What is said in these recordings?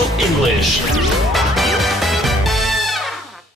Bible English.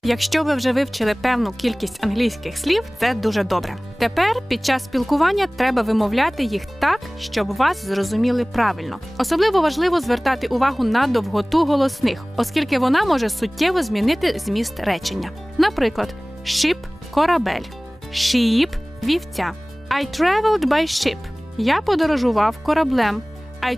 Якщо ви вже вивчили певну кількість англійських слів, це дуже добре. Тепер під час спілкування треба вимовляти їх так, щоб вас зрозуміли правильно. Особливо важливо звертати увагу на довготу голосних, оскільки вона може суттєво змінити зміст речення. Наприклад, ship – корабель, sheep – вівця. I traveled by ship. Я подорожував кораблем. I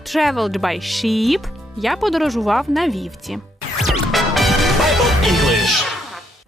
traveled by sheep. Я подорожував на вівці.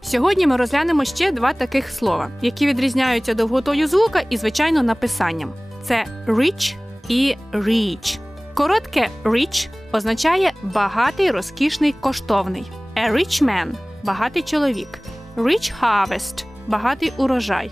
Сьогодні ми розглянемо ще два таких слова, які відрізняються довготою звука і, звичайно, написанням. Це rich і reach. Коротке rich означає багатий, розкішний, коштовний. A rich man – багатий чоловік. Rich harvest – багатий урожай.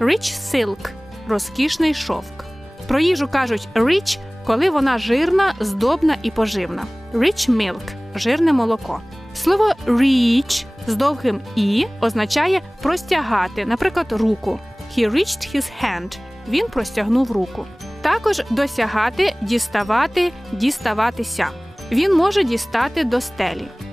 Rich silk – розкішний шовк. Про їжу кажуть rich, коли вона жирна, здобна і поживна. Rich milk – жирне молоко. Слово reach з довгим і означає простягати, наприклад, руку. He reached his hand. Він простягнув руку. Також досягати, діставати, діставатися. Він може дістати до стелі.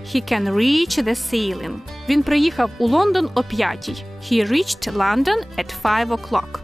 He can reach the ceiling. Він приїхав у Лондон о п'ятій. He reached London at 5 o'clock.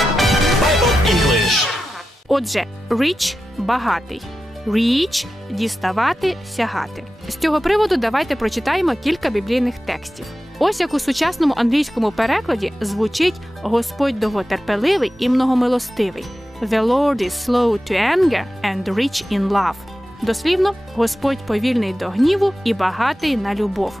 Bible English. Отже, rich – багатий. Reach – діставати, сягати. З цього приводу давайте прочитаємо кілька біблійних текстів. Ось як у сучасному англійському перекладі звучить Господь довготерпеливий і многомилостивий. The Lord is slow to anger and rich in love. Дослівно, Господь повільний до гніву і багатий на любов.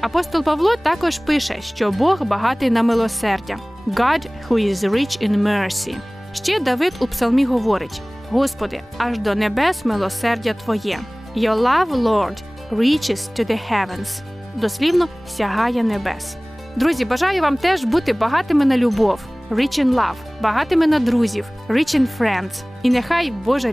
Апостол Павло також пише, що Бог багатий на милосердя. God who is rich in mercy. Ще Давид у псалмі говорить: Господи, аж до небес милосердя Твоє. Your love, Lord, reaches to the heavens. Дослівно сягає небес. Друзі, бажаю вам теж бути багатими на любов, rich in love, багатими на друзів, rich in friends. І нехай Божа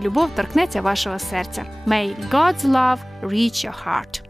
любов торкнеться вашого серця. May God's love reach your heart.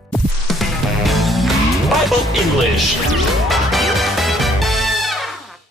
Bible English.